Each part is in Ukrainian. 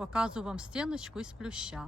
Показую вам стіночку із плюща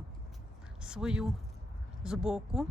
свою збоку.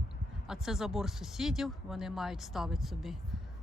А це забор сусідів. Вони мають ставити собі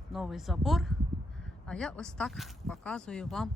новий забор. А я ось так показую вам.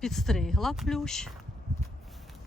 Підстригла плющ.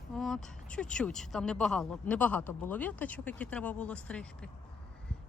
От, чуть-чуть. Там небагато, небагато було віточок, які треба було стригти.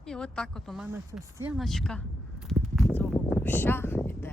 І от так от у мене ця стіночка цього плюща йде.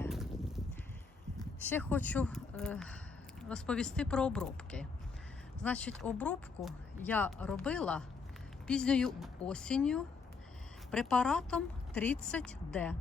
Ще хочу е, розповісти про обробки. Значить, обробку я робила пізньою осінню препаратом 30D.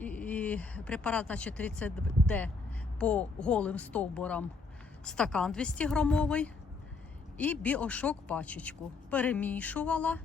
І, і препарат, значить, 30D по голим стовбурам стакан 200 грамовий і біошок пачечку. Перемішувала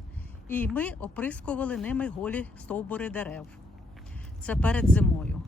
і ми оприскували ними голі стовбури дерев. Це перед зимою.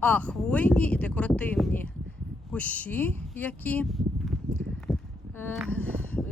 А хвойні і декоративні кущі, які е,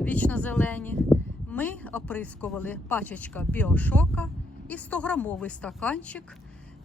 вічно зелені, ми оприскували пачечка біошока і 100-грамовий стаканчик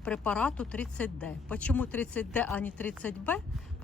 препарату 30D. Почому 30D, а не 30B?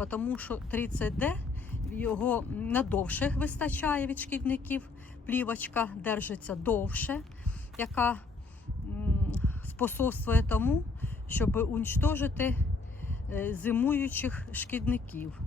Тому що 30D його надовше вистачає від шкідників. Плівочка держиться довше, яка способствує тому, щоб уничтожити зимуючих шкідників.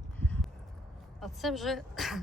А це вже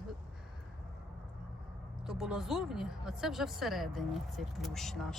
то було зовні, а це вже всередині цей плющ наш.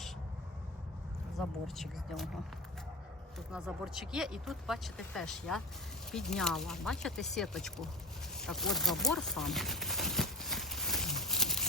Заборчик з нього. Тут на заборчик є, і тут, бачите, теж я підняла. Бачите сіточку? Так от забор сам.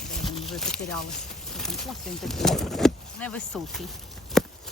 Де він вже потерялась. Ось він такий невисокий.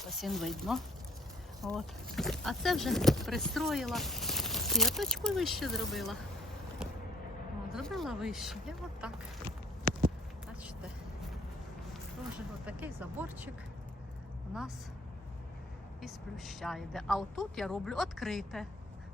Ось він видно. От. А це вже пристроїла сіточку вище зробила. О, зробила вище. І от так. Бачите, теж отакий заборчик у нас із плюща йде. А отут я роблю відкрите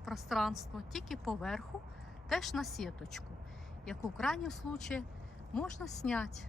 пространство, тільки поверху, теж на сіточку, яку в крайньому случаї можна зняти,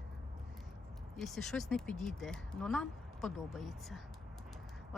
якщо щось не підійде. Ну нам подобається.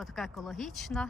Така екологічна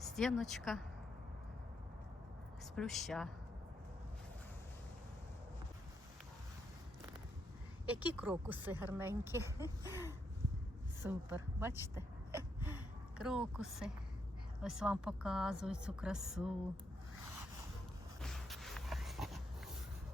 стіночка з плюща. Які крокуси гарненькі. Супер, бачите? Крокуси. Ось вам показую цю красу.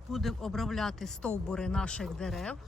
Будемо обробляти стовбури наших дерев.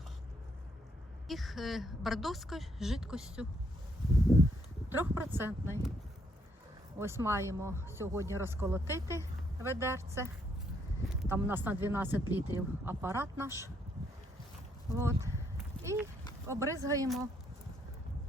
Їх е, бардовською жидкостю. Трьохпроцентний. Ось маємо сьогодні розколотити ведерце. Там у нас на 12 літрів апарат наш. От. І обризгаємо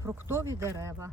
фруктові дерева.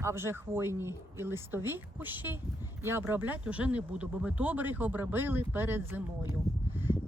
А вже хвойні і листові кущі я обробляти вже не буду, бо ми добре їх обробили перед зимою.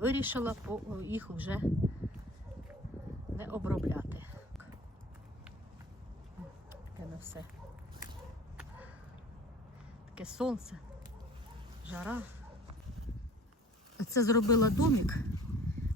Вирішила їх вже не обробляти. Не все. Таке сонце, жара. Це зробила домик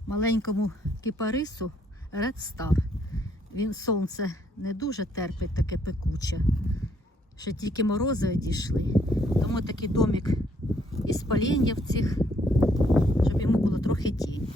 маленькому кипарису Red Star. Він сонце не дуже терпить таке пекуче. Ще тільки морози одійшли. Тому такий домик із поленьев цих, щоб йому було трохи тіні.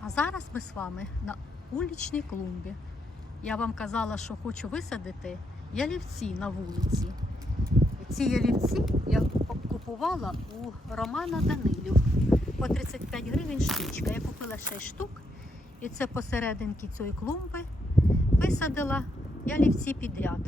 А зараз ми з вами на улічній клумбі. Я вам казала, що хочу висадити ялівці на вулиці. Ці ялівці я купувала у Романа Данилів по 35 гривень штучка. Я купила 6 штук. І це посерединки цієї клумби висадила ялівці підряд.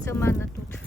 Це в мене тут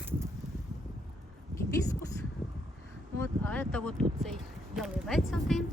гібіскус. А це от тут цей яливець один.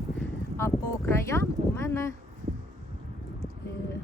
А по краям у мене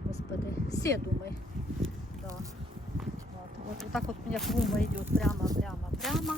господи, седуми. Да. От, от, вот так вот у меня клумба идет прямо, прямо, прямо.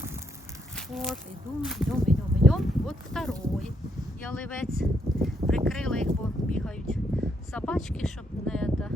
Вот, идем, идем, идем, идем. Вот второй яливець. Прикрила їх, бо бігають собачки, щоб не, это,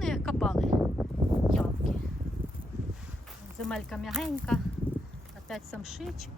не копали ямки. Земелька м'ягенька, опять самшичик.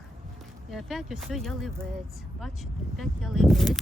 І опять ось яливець. Бачите, опять яливець.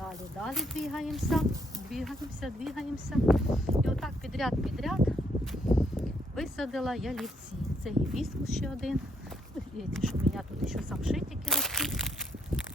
Далі, далі двигаємося, двигаємося, двигаємося. І отак підряд, підряд висадила ялівці. Це гібіскус ще один. Ну, і ті, що у мене тут ще самшитики ростуть.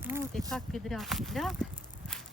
Ну, от І так підряд, підряд.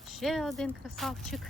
Ще один красавчик.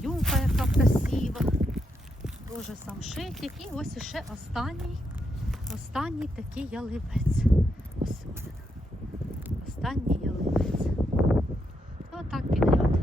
Юка, яка красива. Дуже самшитик. І ось іще останній. Останній такий яливець. Ось він. Останній яливець. Отак підряд.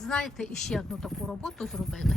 Знаєте, іще одну таку роботу зробили.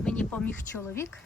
Мені поміг чоловік.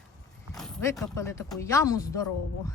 Викопали таку яму здорову,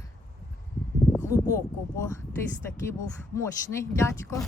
глибоку, бо тис такий був мощний дядько.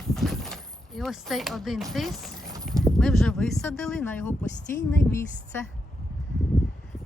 І ось цей один тис ми вже висадили на його постійне місце.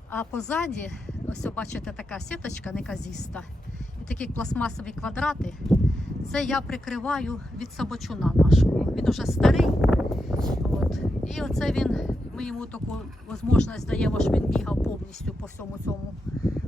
А позаді, ось бачите, така сіточка неказіста, і такі пластмасові квадрати. Це я прикриваю від собачуна нашого. Він уже старий. От. І оце він, ми йому таку можливість даємо, щоб він бігав повністю по всьому цьому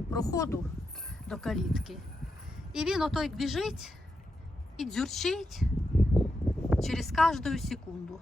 проходу до калітки. І він ото як біжить і дзюрчить через кожну секунду.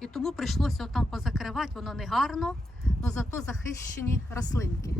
І тому прийшлося там позакривати, воно не гарно, але зато захищені рослинки.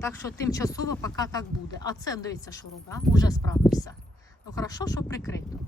Так що тимчасово поки так буде. А це дивіться, що робить, а? Уже справився. Ну хорошо, що прикрито.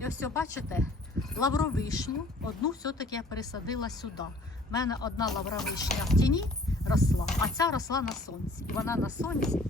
І ось бачите, лавровишню одну все-таки я пересадила сюди. У мене одна лавровишня в тіні росла, а ця росла на сонці. І вона на сонці,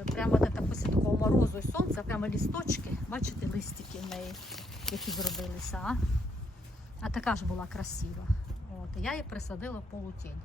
е, прямо де після такого морозу і сонця, прямо лісточки, бачите, листики в неї, які зробилися. А, а така ж була красива. От, я її присадила в полутінь.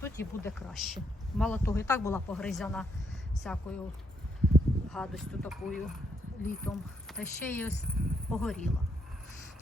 Тут їй буде краще. Мало того, і так була погризана всякою гадостю такою літом. Та ще й ось погоріла.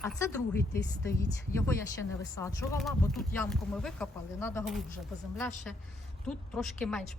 А це другий тис стоїть. Його я ще не висаджувала, бо тут ямку ми викопали, треба глубже, бо земля ще тут трошки менш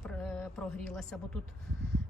прогрілася, бо тут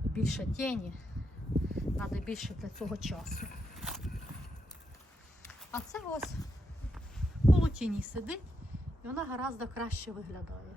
більше тіні. Треба більше для цього часу. А це ось в полутіні сидить і вона гораздо краще виглядає.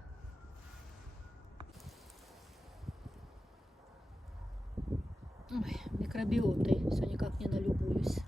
Ой, мікробіоти, все ніяк не налюбуюсь.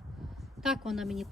Так вона мені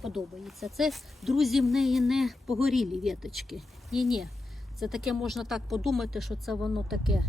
подобається. Це, друзі, в неї не погорілі віточки. Ні-ні. Це таке можна так подумати, що це воно таке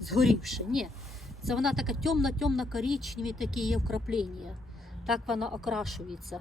згорівше. Ні. Це вона така темна-темна коричневі такі є вкраплення. Так вона окрашується.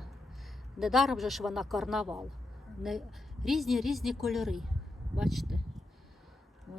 Недаром же ж вона карнавал. Різні різні кольори. Бачите?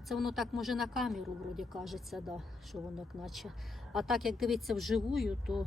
Це воно так може на камеру, вроді кажеться, да, що воно наче. А так як дивиться вживую, то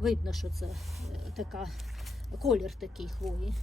видно, що це е, така колір такий хвої.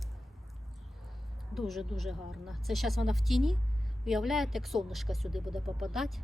Дуже-дуже гарна. Це зараз вона в тіні. Уявляєте, як сонечко сюди буде попадати,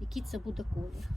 який це буде колір.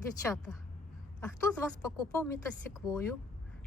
Дівчата, а хто з вас покупав метасіквою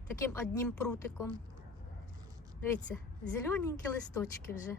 таким одним прутиком? Дивіться, зелененькі листочки вже.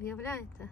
Уявляєте?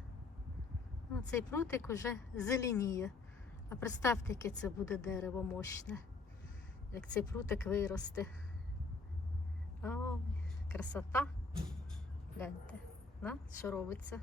Ну, цей прутик уже зеленіє. А представте, яке це буде дерево мощне, як цей прутик виросте. О, красота. Гляньте, на, що робиться?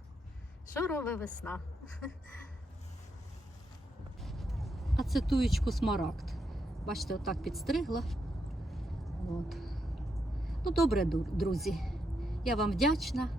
Що робить весна? А це туєчку смарагд. Бачите, отак підстригла. От. Ну, добре, друзі. Я вам вдячна.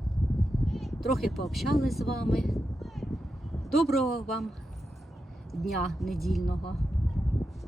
Трохи пообщались з вами. Доброго вам дня недільного.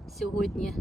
Сьогодні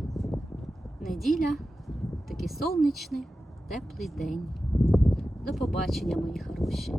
неділя, такий сонячний, теплий день. До побачення, мої хороші.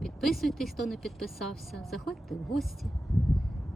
Підписуйтесь, хто не підписався, заходьте в гості.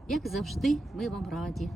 Як завжди, ми вам раді.